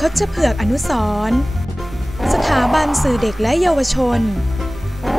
คดเผือกอนุสร์สถาบันสื่อเด็กและเยาวชน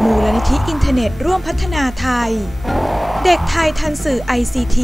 มูลนิธิอินเทอร์เน็ตร่วมพัฒนาไทย เด็กไทยทันสื่อ ICT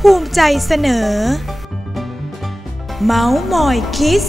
ภูมิใจเสนอ เมาส์มอยคิส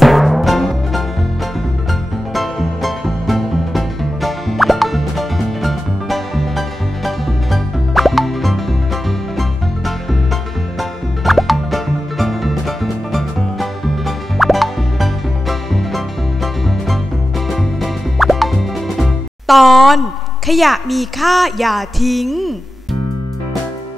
ตอนขยะมีค่าอย่าทิ้ง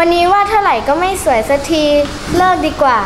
วันนี้ว่าเท่าไหร่ก็ไม่สวยสักที เลิกดีกว่า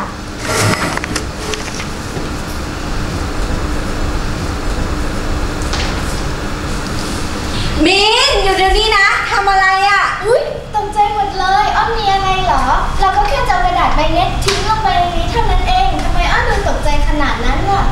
มินอยู่เดี๋ยวนี้นะทำอะไรอะ่ะ อุ๊ยตกใจหมดเลยอ้อมมีอะไรเหรอ เราก็แค่จะเอากระดาษใบเนี้ยทิ้งลงไปในนี้เท่านั้นเองทำไมอ้อมดูตกใจขนาดนั้นล่ะ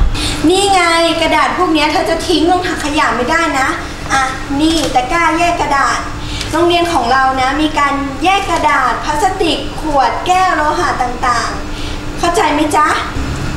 นี่ไงกระดาษพวกเนี้ยเธอจะทิ้งลงถังขยะไม่ได้นะ อะ นี่ตะกร้าแยกกระดาษ โรงเรียนของเรานะมีการแยกกระดาษพลาสติก ขวดแก้วโลหะต่างๆ เข้าใจไหมจ๊ะ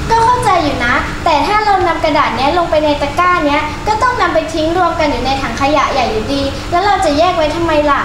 ก็เข้าใจอยู่นะ แต่ถ้าเรานำกระดาษเนี้ยลงไปในตะกร้าเนี้ยก็ต้องนำไปทิ้งรวมกันอยู่ในถังขยะใหญ่อยู่ดี แล้วเราจะแยกไว้ทำไมล่ะ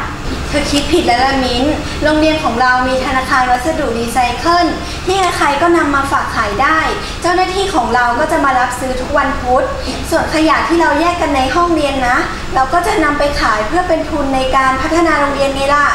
เธอคิดผิดแล้วละมิ้น โรงเรียนของเรามีธนาคารวัสดุรีไซเคิลที่ใครๆก็นำมาฝากขายได้ เจ้าหน้าที่ของเราก็จะมารับซื้อทุกวันพุธ ส่วนขยะที่เราแยกกันในห้องเรียนนะ เราก็จะนำไปขายเพื่อเป็นทุนในการพัฒนาโรงเรียนไงล่ะ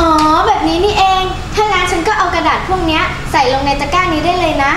อ๋อ แบบนี้นี่เอง ถ้างั้นฉันก็เอากระดาษพวกเนี้ยใส่ลงในตะกร้านี้ได้เลยนะ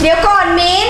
เดี๋ยวก่อนมิ้น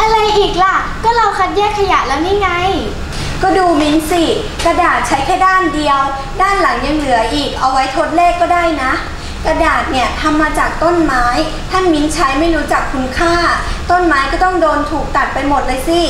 อะไรอีกล่ะ ก็เราคัดแยกขยะแล้วนี่ไง ก็ดูมิ้นสิ กระดาษใช้แค่ด้านเดียว ด้านหลังยังเหลืออีก เอาไว้ทดเลขก็ได้นะ กระดาษเนี่ยทำมาจากต้นไม้ ถ้ามิ้นใช้ไม่รู้จักคุณค่า ต้นไม้ก็ต้องโดนถูกตัดไปหมดเลยสิ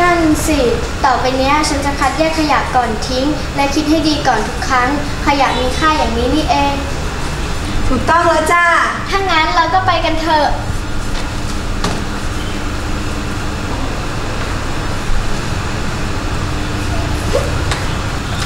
นั่นสิ ต่อไปเนี้ยฉันจะคัดแยกขยะก่อนทิ้ง และคิดให้ดีก่อนทุกครั้ง ขยะมีค่าอย่างนี้นี่เอง ถูกต้องแล้วจ้า ถ้างั้นเราก็ไปกันเถอะ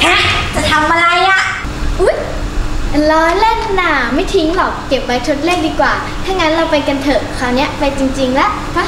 ฮะ จะทำอะไรอะอุ๊ยล้อเล่นน่ะไม่ทิ้งหรอก เก็บไว้ทดเล่นดีกว่า ถ้างั้นเราไปกันเถอะ คราวนี้ไปจริงๆแล้วปะ